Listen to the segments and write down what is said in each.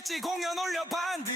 뛰었지 공연 올려 반디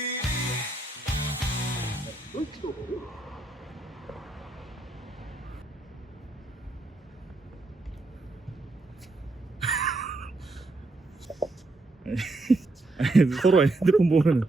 아니, 서로 핸드폰 보면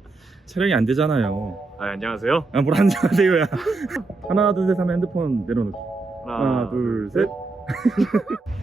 촬영이 안 되잖아요. 아, 안녕하세요. 아, 뭘 안녕하세요야. 하나, 둘, 셋 하면 핸드폰 내려놓기. 하나, 둘, 셋.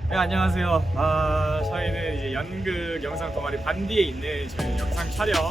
네, 안녕하세요. 아, 저희는 이제 연극 영상 동아리 반디에 있는 저희 영상 촬영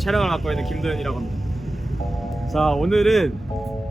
촬영을 맡고 있는 김도현이라고 합니다. 자, 오늘은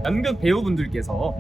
연극 배우분들께서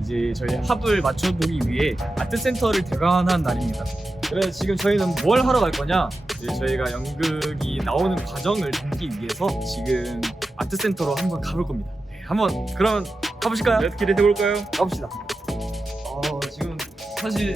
이제 저희 합을 맞춰보기 위해 아트센터를 대관한 날입니다. 그래서 지금 저희는 뭘 하러 갈 거냐? 이제 저희가 연극이 나오는 과정을 담기 위해서 지금 아트센터로 한번 가볼 겁니다. 네, 한번 그러면 가보실까요? 렛끼리 해볼까요? 가봅시다. 어, 지금 사실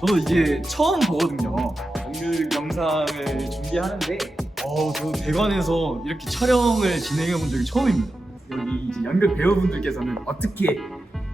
저도 이게 처음 보거든요. 연극 영상을 준비하는데, 어, 저 대관에서 이렇게 촬영을 진행해 본 적이 처음입니다. 여기 이제 연극 배우분들께서는 어떻게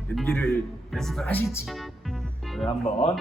연기를 연습을 하실지 오늘 한번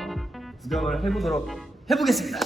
구경을 해보도록 해보겠습니다.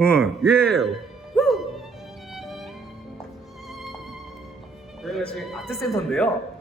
응, 예. 저희가 지금 아트센터인데요.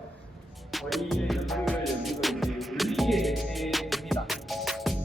저희의 연극을 여기서 이제 올리게 됩니다.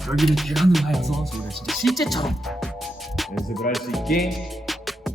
여기를 대관을 하여서 저희가 진짜 실제처럼 연습을 할 수 있게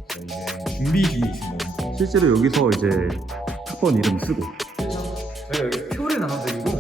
저희는 준비 중에 있습니다. 실제로 여기서 이제 학번 이름 쓰고. 저희가 여기 표를 나눠드리고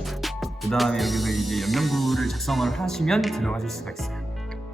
그 다음에 여기서 이제 연명부를 작성을 하시면 들어가실 수가 있어요.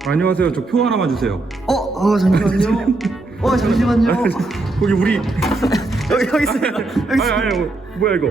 안녕하세요. 저 표 하나만 주세요. 어, 어 잠시만요. 어 잠시만요. 거기 우리. 여기 여기 있어요. 여기 아니, 아니, 뭐, 뭐야, 이거.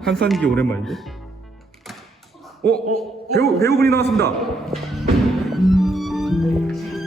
한산기 오랜만인데? 어, 어, 배우, 배우분이 나왔습니다.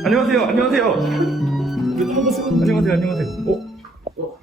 안녕하세요, 안녕하세요. 안녕하세요, 안녕하세요. 어?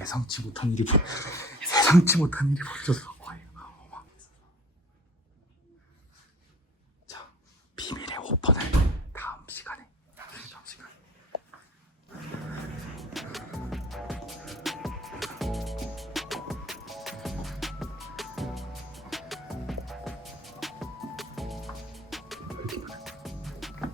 예상치 못한 일이 벌 예상치 못한 일이 어마어마했어.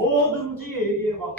뭐든지 얘기해봐.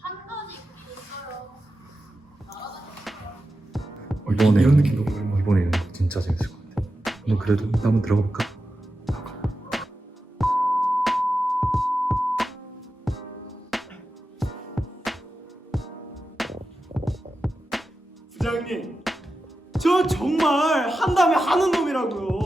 한가지 있어요. 이번에 이런 느낌도 이번에는 진짜 재밌을 것 같아. 한번 그래도 한번 들어가 볼까? 부장님, 저 정말 한다면 하는 놈이라고요.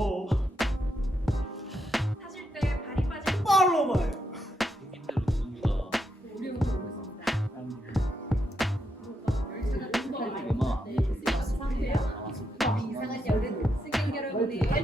여러분의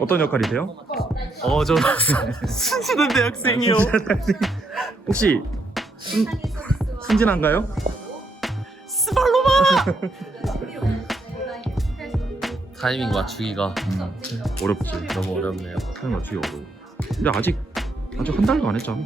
어떤 역할이세요? 어, 저 순진한 대학생이요. 혹시 서비스와 순진한가요? 타이밍 맞추기가 어렵지. 너무 어렵네요. 타임 맞추기 어려워. 근데 아직 아직 한 달도 안 했잖아.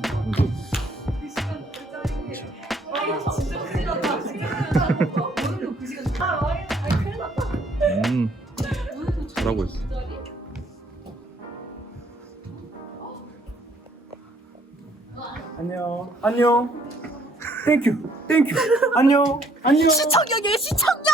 그래서 음 잘하고 있어. 안녕. 안녕. 땡큐. 땡큐. 안녕. 안녕. 시청력이에요 시청력.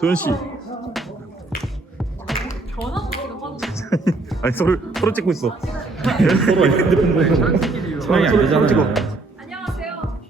도현 씨. 아니 서로 서로 찍고 있어. 서로 핸드폰 보고 안 되잖아요. 안녕하세요.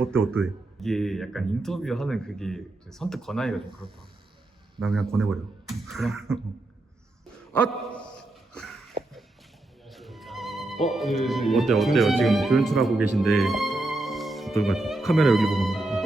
어때 어때? 이게 약간 인터뷰 하는 그게 선뜻 권하기가 좀 그렇다. 나 그냥 보내버려. 그럼. 아 어, 네, 네, 어때 어때요? 지금 조연출하고 계신데 어떤 것 같아요? 카메라 여기 보면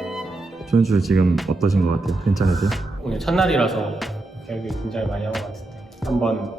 조연출 지금 어떠신 것 같아요? 괜찮으세요? 오늘 첫날이라서 기억이 굉장히 많이 한 것 같은데 한번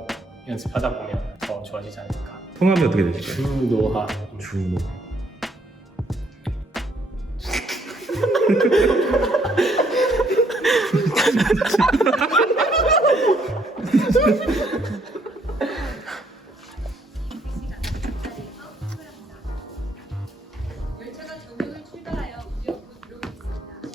연습하다 보면 더 좋아지지 않을까 성함이 어떻게 되실까요? 주노하 주노.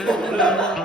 Oh,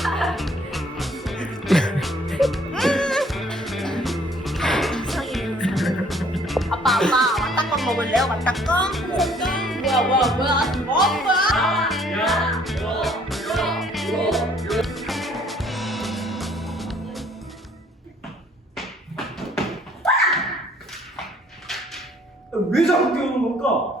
왜 자꾸 깨우는 걸까?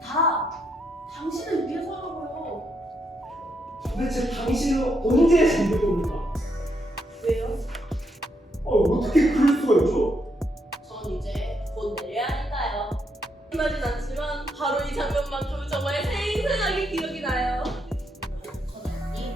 다 당신을 위해서라고요. 도대체 당신은 언제 잠들 겁니까? 왜요? 어, 어떻게 그럴 수가 있죠? 전 이제 곧 내려야 하니까요. 심하진 않지만 바로 이 장면만큼은 정말 생생하게 기억이 나요. 선생님,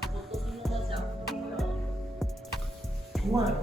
그것도 생각나지 않고요. 정말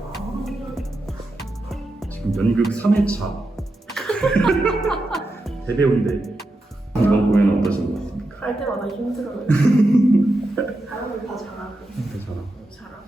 지금 연극 3회차 대배우인데 이번 공연 어떠신 것 같습니까? 할 때마다 힘들어요. 사람을 다 잘하고 괜찮아. 잘하고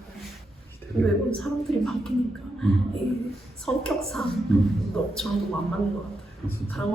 매번 사람들이 바뀌니까 음. 이 성격상 음. 너 저랑 너무 안 맞는 것 같아요.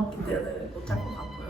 학기 때는 못할 것 같고요.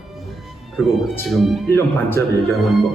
그거 지금 1년 반짜리 얘기하고 있는 거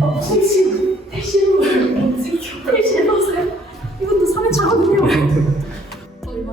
어, 택시 택시를 택시 하세요? 이것도 3회차거든요.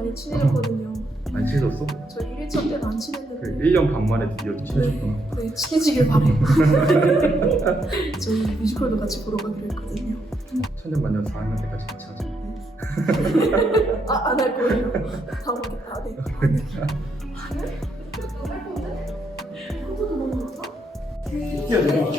많이 친해졌거든요. 안 친해졌어? 저 1회차 때는 안그 친했는데 1년 반 만에 드디어 친해졌구나. 네, 네 친해지길 바래요. 저희 뮤지컬도 같이 보러 가기로 했거든요. 천년만년 4학년 때까지 같이 하자. 아, 안 할 거예요. 안? 할 건데? 한번도 너무 많아? 뛰어내려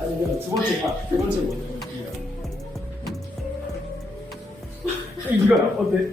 아니 그두 번째 파, 두 번째 뭐 이거야 어때?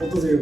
어떠세요?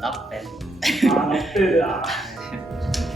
나빼 아, 나빼다.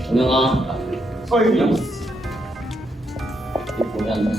동영아 서윤이. 보면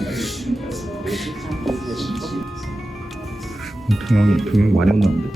동영 동영 많이 혼났는데.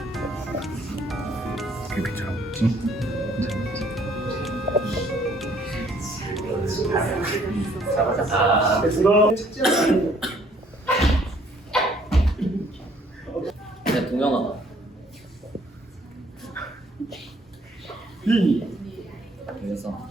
내 동영아 이. 그래서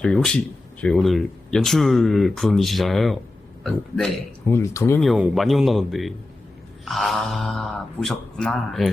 저기 혹시 저희 오늘 연출 분이시잖아요. 네. 오늘 동영이 형 많이 혼나던데. 아, 보셨구나. 네.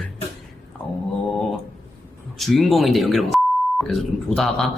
어, 주인공인데 연기를 못 그래서 좀 보다가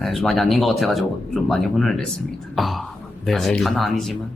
네, 좀 많이 아닌 것 같아가지고 좀 많이 혼을 냈습니다. 아, 네, 아직 알겠, 다는 아니지만.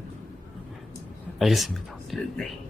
알겠습니다. 네.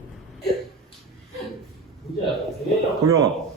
동영아.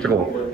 잠깐만.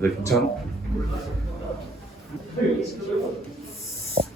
네, 괜찮아?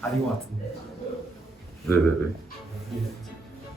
아닌 것 같은데. 네네네.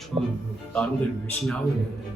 저는 뭐 나름대로 열심히 하고 있는데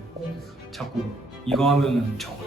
자꾸 이거 하면은 저거,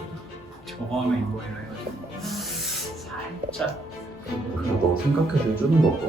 저거 하면 이거 이래 해가지고 살짝 그래, 너 생각해서 해주는 거 봐.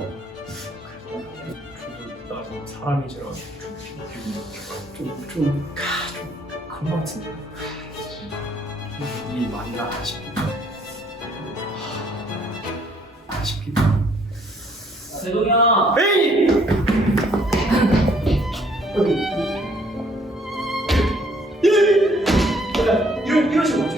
저도 나름 사람이지라 좀좀 좀, 좀 그런 것 같은데 이 많이가 아쉽기도 하고. 아쉽기도 하고. 세동이야 에이!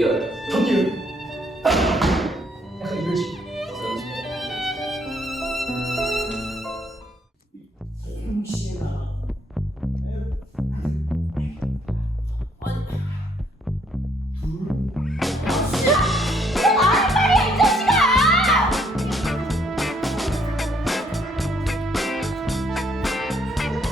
덤벼요. 덤벼요. 약간 이런 식. 아니.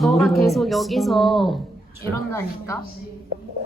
너가 계속 여기서 이런다니까?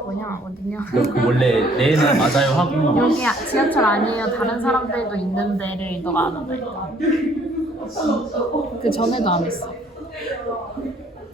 뭐냐 어디냐? 그 원래 네는 맞아요 하고 여기 지하철 아니에요 다른 사람들도 있는 데를 너가 안 한다니까 그 전에도 안 했어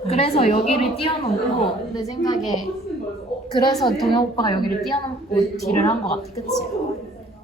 그래서 여기를 띄워놓고 내 생각에 그래서 동영 오빠가 여기를 띄워놓고 딜을 한 것 같아 그치?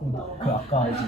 그 아까 이제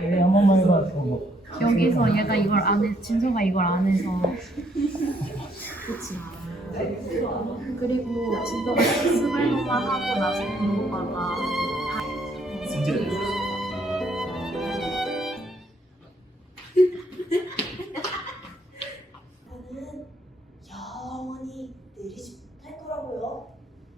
네, 한 번만 해봐. 뭐. 여기서 얘가 이걸 안 해, 진서가 이걸 안 해서 그치 그리고 진서가 스발로만 하고 나서 오빠가 내줬어.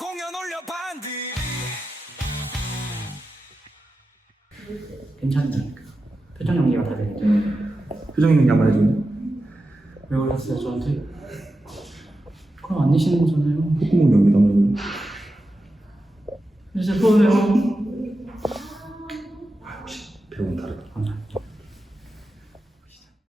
공연 올려 반비 괜찮다니까 표정 연기가 다르니까 표정 연기 한번 해줘 왜 그러셨어요 저한테? 그럼 안 내시는 거잖아요. 콧구멍 연기 한번 해줘 이제 보내요. 아, 역시 배우는 다르다.